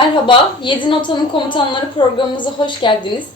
Merhaba, Yedi Nota'nın Komutanları programımıza hoş geldiniz.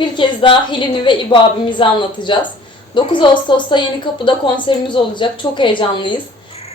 Bir kez daha Helin'i ve İbo abimizi anlatacağız. 9 Ağustos'ta Yeni Kapı'da konserimiz olacak. Çok heyecanlıyız.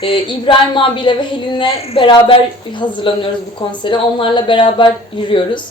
Ee, İbrahim abiyle ve Helin'le beraber hazırlanıyoruz bu konsere. Onlarla beraber yürüyoruz.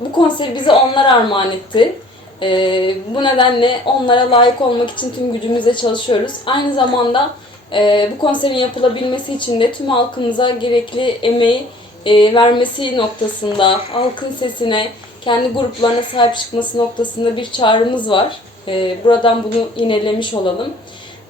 Bu konseri bize onlar armağan etti. Ee, bu nedenle onlara layık olmak için tüm gücümüzle çalışıyoruz. Aynı zamanda e, bu konserin yapılabilmesi için de tüm halkımıza gerekli emeği e, vermesi noktasında, halkın sesine, kendi gruplarına sahip çıkması noktasında bir çağrımız var. E, buradan bunu yinelemiş olalım.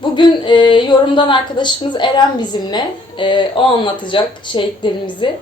Bugün e, yorumdan arkadaşımız Eren bizimle. E, o anlatacak şehitlerimizi.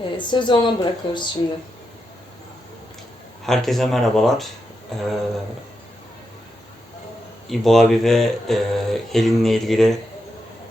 E, sözü ona bırakıyoruz şimdi. Herkese merhabalar. Ee, İbo abi ve e, Helin'le ilgili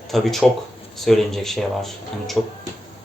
tabii çok söylenecek şey var. Hani çok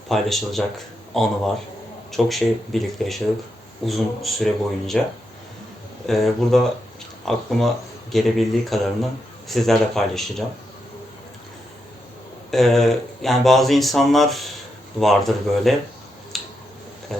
paylaşılacak anı var. Çok şey birlikte yaşadık uzun süre boyunca. Ee, burada aklıma gelebildiği kadarını sizlerle paylaşacağım. Ee, yani bazı insanlar vardır böyle. Ee,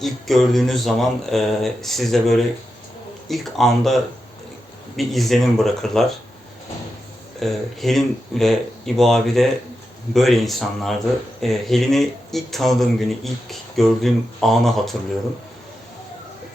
ilk gördüğünüz zaman e, sizde böyle ilk anda bir izlenim bırakırlar. E, Helin ve İbo abi de böyle insanlardı. E, Helin'i ilk tanıdığım günü, ilk gördüğüm anı hatırlıyorum.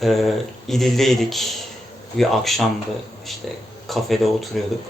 E, İdil'deydik. Bir akşamdı işte kafede oturuyorduk.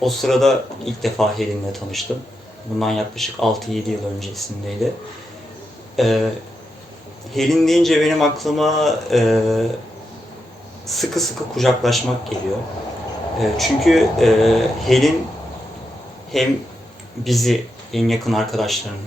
O sırada ilk defa Helin'le tanıştım. Bundan yaklaşık 6-7 yıl öncesindeydi. E, Helin deyince benim aklıma e, sıkı sıkı kucaklaşmak geliyor. E, çünkü e, Helin hem bizi en yakın arkadaşlarını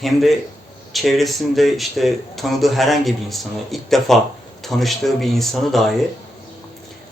hem de çevresinde işte tanıdığı herhangi bir insanı, ilk defa tanıştığı bir insanı dahi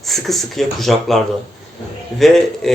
sıkı sıkıya kucaklardı. Ve e,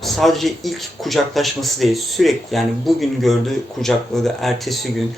sadece ilk kucaklaşması değil, sürekli yani bugün gördüğü kucakladığı ertesi gün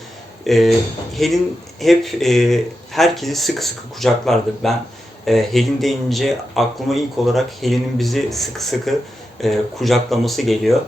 e, Helin hep e, herkesi sıkı sıkı kucaklardı. Ben e, Helin deyince aklıma ilk olarak Helin'in bizi sıkı sıkı e, kucaklaması geliyor.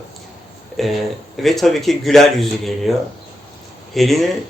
E, ve tabii ki güler yüzü geliyor. Helin'i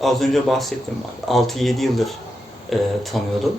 az önce bahsettim. 6-7 yıldır e, tanıyordum.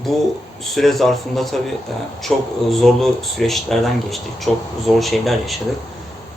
Bu süre zarfında tabii e, çok zorlu süreçlerden geçtik. Çok zor şeyler yaşadık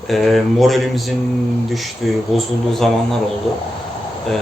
e, moralimizin düştüğü, bozulduğu zamanlar oldu. E,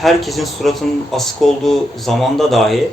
herkesin suratının asık olduğu zamanda dahi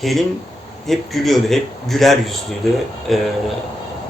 Helin hep gülüyordu, hep güler yüzlüydü. E,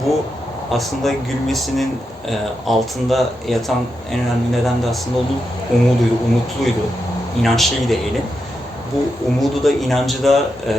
bu aslında gülmesinin e, altında yatan en önemli neden de aslında onun umuduydu, umutluydu, inançlıydı Helin. Bu umudu da inancı da e,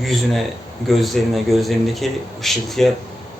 yüzüne, gözlerine, gözlerindeki ışıltıya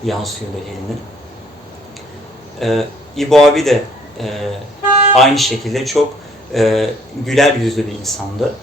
yansıyordu Helin'in. Ee, İbo abi de e, aynı şekilde çok e, güler yüzlü bir insandı.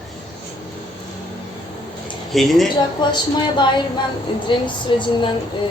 Helin'i Kucaklaşmaya dair ben direniş sürecinden e,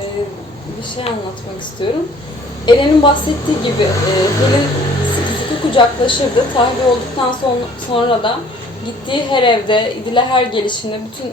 bir şey anlatmak istiyorum. Eren'in bahsettiği gibi e, Helin sıkı sıkı kucaklaşırdı. Tahliye olduktan son, sonra da gittiği her evde, İdil'e her gelişinde bütün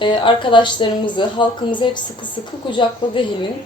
e, arkadaşlarımızı, halkımızı hep sıkı sıkı kucakladı Helin.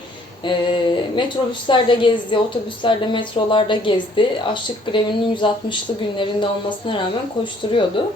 E, metrobüslerde gezdi, otobüslerde, metrolarda gezdi. Açlık grevinin 160'lı günlerinde olmasına rağmen koşturuyordu.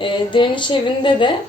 E, direniş evinde de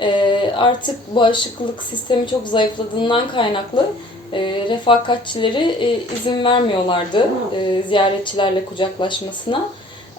e, artık bağışıklık sistemi çok zayıfladığından kaynaklı e, refakatçileri e, izin vermiyorlardı e, ziyaretçilerle kucaklaşmasına.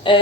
E,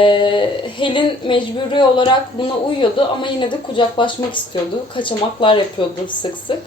Helin mecburi olarak buna uyuyordu ama yine de kucaklaşmak istiyordu. Kaçamaklar yapıyordu sık sık.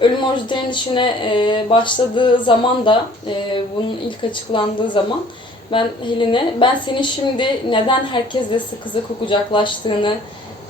Ölüm orucu direnişine e, başladığı zaman da, e, bunun ilk açıklandığı zaman ben Helin'e, ben senin şimdi neden herkesle sıkı sıkı kucaklaştığını,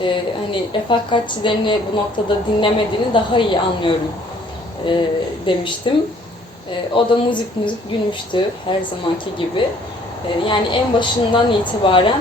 e, hani refakatçilerini bu noktada dinlemediğini daha iyi anlıyorum e, demiştim. E, o da müzik müzik gülmüştü her zamanki gibi. E, yani en başından itibaren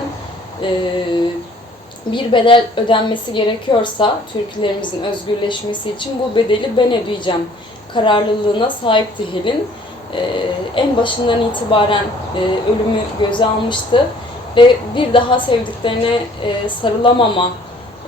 bir bedel ödenmesi gerekiyorsa türkülerimizin özgürleşmesi için bu bedeli ben ödeyeceğim kararlılığına sahipti Helin. En başından itibaren ölümü göze almıştı ve bir daha sevdiklerine sarılamama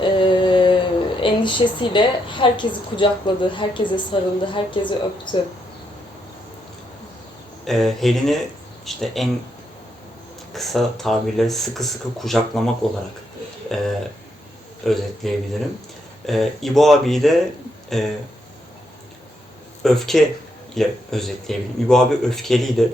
e, endişesiyle herkesi kucakladı, herkese sarıldı, herkesi öptü. e, Helin'i işte en kısa tabirle sıkı sıkı kucaklamak olarak e, özetleyebilirim. E, İbo abiyi de e, öfke ile özetleyebilirim. İbo abi öfkeliydi.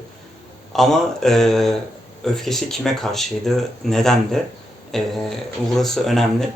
Ama e, öfkesi kime karşıydı, neden de e, burası önemli.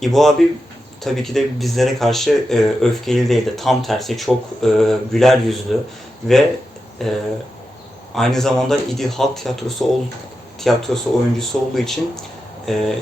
İbo abi tabii ki de bizlere karşı e, öfkeli değildi. Tam tersi çok e, güler yüzlü ve e, aynı zamanda İdil Halk Tiyatrosu ol, tiyatrosu oyuncusu olduğu için e,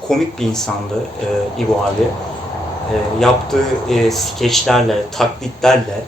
komik bir insandı e, İbo abi. E, yaptığı e, skeçlerle, taklitlerle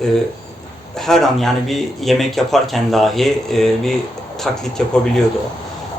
e, her an yani bir yemek yaparken dahi e, bir taklit yapabiliyordu.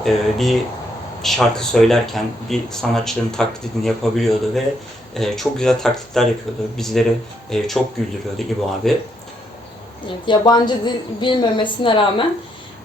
E, bir şarkı söylerken bir sanatçının taklidini yapabiliyordu ve e, çok güzel taklitler yapıyordu. Bizleri e, çok güldürüyordu İbo abi. Evet, yabancı dil bilmemesine rağmen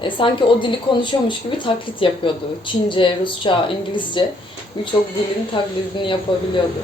e, sanki o dili konuşuyormuş gibi taklit yapıyordu. Çince, Rusça, İngilizce birçok dilin taklidini yapabiliyordu.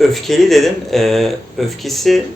Öfkeli dedim. E, öfkesi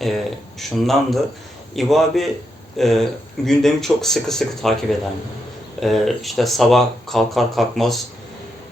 e, şundandı. İbo abi e, gündemi çok sıkı sıkı takip ederdi. E, işte sabah kalkar kalkmaz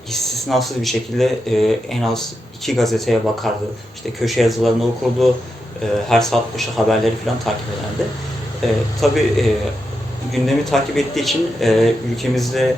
istisnasız bir şekilde e, en az iki gazeteye bakardı. İşte köşe yazılarını okurdu. E, her saat başı haberleri falan takip ederdi. E, tabii e, gündemi takip ettiği için ülkemizde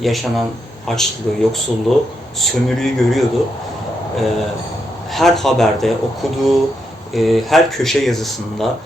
yaşanan açlığı, yoksulluğu, sömürüyü görüyordu. Her haberde, okuduğu her köşe yazısında,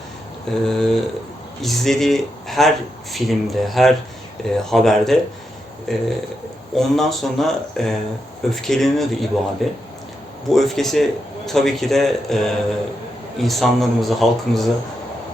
izlediği her filmde, her e, haberde e, ondan sonra e, öfkeleniyordu İbo abi. Bu öfkesi tabii ki de e, insanlarımızı, halkımızı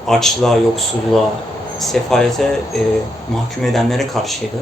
açlığa, yoksulluğa, sefalete e, mahkum edenlere karşıydı.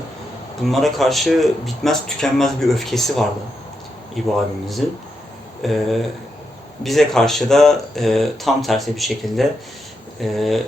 Bunlara karşı bitmez tükenmez bir öfkesi vardı İbo abimizin. E, bize karşı da e, tam tersi bir şekilde e,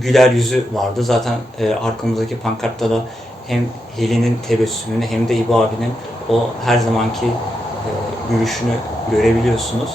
güler yüzü vardı. Zaten e, arkamızdaki pankartta da hem Helin'in tebessümünü hem de İbo abinin o her zamanki e, gülüşünü görebiliyorsunuz.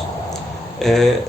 E,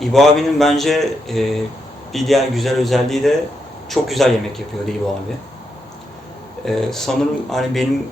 İbo abinin bence e, bir diğer güzel özelliği de çok güzel yemek yapıyordu İbo abi. E, sanırım hani benim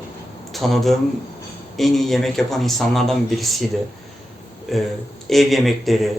tanıdığım en iyi yemek yapan insanlardan birisiydi. E, ev yemekleri,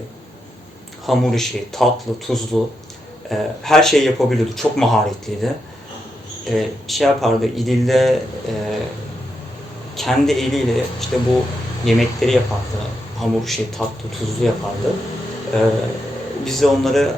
hamur işi, tatlı, tuzlu e, her şeyi yapabiliyordu. Çok maharetliydi. E, şey yapardı, İdil'de e, kendi eliyle işte bu yemekleri yapardı. Hamur işi, tatlı, tuzlu yapardı. E, biz de onları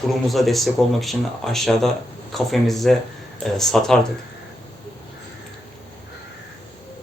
kurumuza destek olmak için aşağıda kafemizde e, satardık.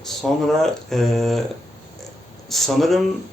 Sonra e, sanırım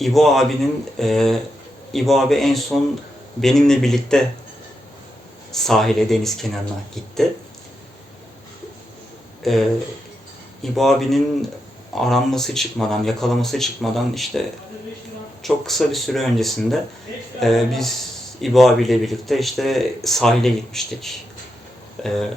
İbo abinin e, İbo abi en son benimle birlikte sahile deniz kenarına gitti. E, İbo abinin aranması çıkmadan, yakalaması çıkmadan işte çok kısa bir süre öncesinde e, biz İbo abiyle birlikte işte sahile gitmiştik. E,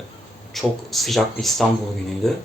çok sıcak bir İstanbul günüydü.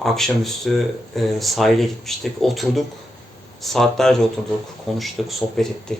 Akşamüstü e, sahile gitmiştik. Oturduk. Saatlerce oturduk, konuştuk, sohbet ettik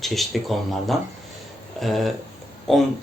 çeşitli konulardan. E, on,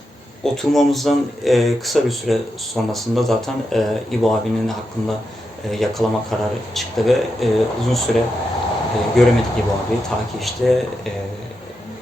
oturmamızdan e, kısa bir süre sonrasında zaten e, İbo abinin hakkında e, yakalama kararı çıktı ve e, uzun süre e, göremedik İbo abi. Ta ki işte e,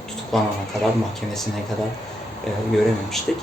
tutuklanana kadar, mahkemesine kadar e, görememiştik.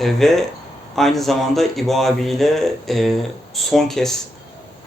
E, ve aynı zamanda İbo abiyle e, son kez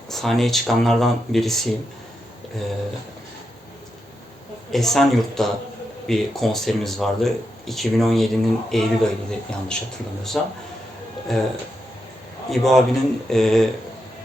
sahneye çıkanlardan birisiyim. E, Esenyurt'ta bir konserimiz vardı. 2017'nin Eylül ayıydı yanlış hatırlamıyorsam. E, İbo abinin e,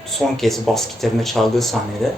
son kez bas gitarını çaldığı sahnede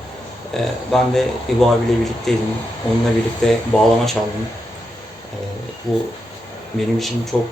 e, ben de İbo abiyle birlikteydim. Onunla birlikte bağlama çaldım. E, bu benim için çok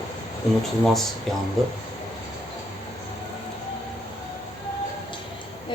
unutulmaz bir andı.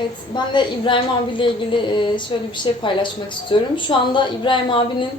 Evet, ben de İbrahim abiyle ilgili e, şöyle bir şey paylaşmak istiyorum. Şu anda İbrahim abinin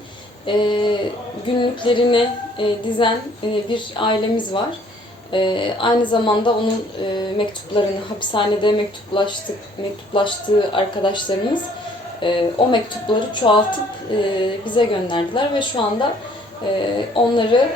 e, günlüklerini e, dizen bir ailemiz var. Aynı zamanda onun mektuplarını, hapishanede mektuplaştık, mektuplaştığı arkadaşlarımız o mektupları çoğaltıp bize gönderdiler ve şu anda onları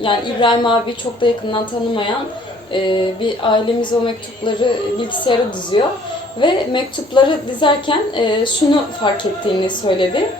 yani İbrahim abi çok da yakından tanımayan e, bir ailemiz o mektupları bilgisayara diziyor ve mektupları dizerken e, şunu fark ettiğini söyledi.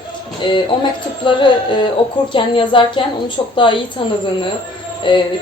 E, o mektupları e, okurken, yazarken onu çok daha iyi tanıdığını,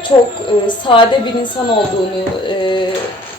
çok sade bir insan olduğunu,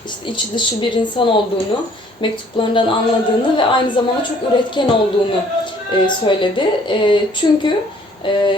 işte içi dışı bir insan olduğunu mektuplarından anladığını ve aynı zamanda çok üretken olduğunu söyledi. Çünkü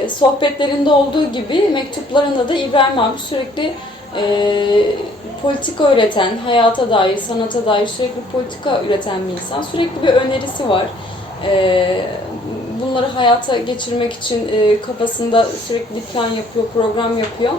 sohbetlerinde olduğu gibi mektuplarında da İbrahim abi sürekli e, politika üreten, hayata dair, sanata dair sürekli politika üreten bir insan. Sürekli bir önerisi var. E, bunları hayata geçirmek için e, kafasında sürekli plan yapıyor, program yapıyor.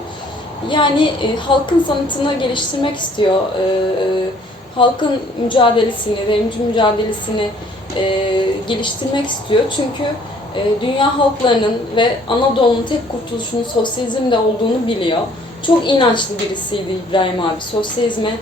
Yani e, halkın sanatını geliştirmek istiyor. E, halkın mücadelesini, devrimci mücadelesini e, geliştirmek istiyor. Çünkü e, dünya halklarının ve Anadolu'nun tek kurtuluşunun sosyalizmde olduğunu biliyor. Çok inançlı birisiydi İbrahim abi. Sosyalizme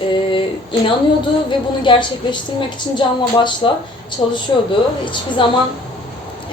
e, inanıyordu ve bunu gerçekleştirmek için canla başla çalışıyordu. Hiçbir zaman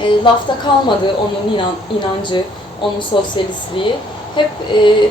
e, lafta kalmadı onun inan, inancı, onun sosyalistliği. Hep e,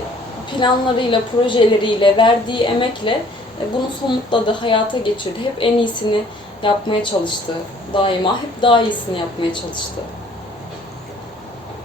planlarıyla, projeleriyle, verdiği emekle e, bunu somutladı, hayata geçirdi. Hep en iyisini yapmaya çalıştı daima. Hep daha iyisini yapmaya çalıştı.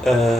Ee,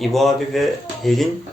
İbo abi ve Helin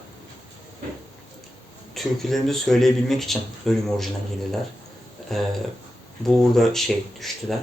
türkülerini söyleyebilmek için ölüm orucuna geldiler. Ee, bu şey düştüler.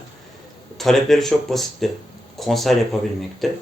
Talepleri çok basitti. Konser yapabilmekti.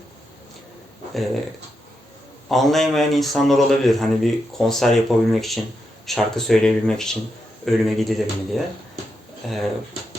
Ee, anlayamayan insanlar olabilir. Hani bir konser yapabilmek için, şarkı söyleyebilmek için ölüme gidilir mi diye. Ee,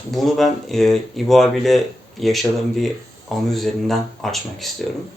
bunu ben e, İbo abiyle yaşadığım bir anı üzerinden açmak istiyorum.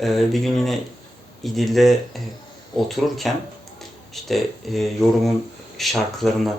Ee, bir gün yine İdil'de e, otururken işte e, yorumun şarkılarını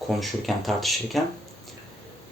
konuşurken, tartışırken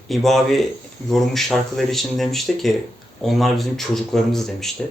İbo abi yorumun şarkıları için demişti ki onlar bizim çocuklarımız demişti.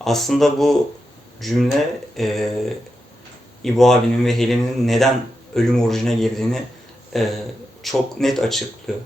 Aslında bu cümle e, İbo abinin ve Helen'in neden ölüm orucuna girdiğini e, çok net açıklıyor.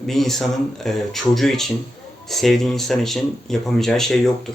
Bir insanın çocuğu için, sevdiği insan için yapamayacağı şey yoktur.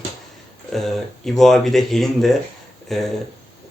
E, İbo abi de Helin de e,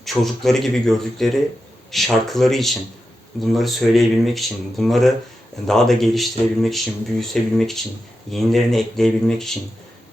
çocukları gibi gördükleri şarkıları için, bunları söyleyebilmek için, bunları daha da geliştirebilmek için, büyüsebilmek için, yenilerini ekleyebilmek için,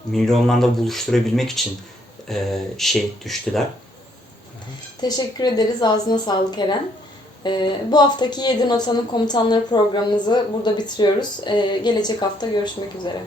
milyonlarla buluşturabilmek için e, şey düştüler. Teşekkür ederiz. Ağzına sağlık Eren. Ee, bu haftaki 7 Notanın Komutanları programımızı burada bitiriyoruz. Ee, gelecek hafta görüşmek üzere.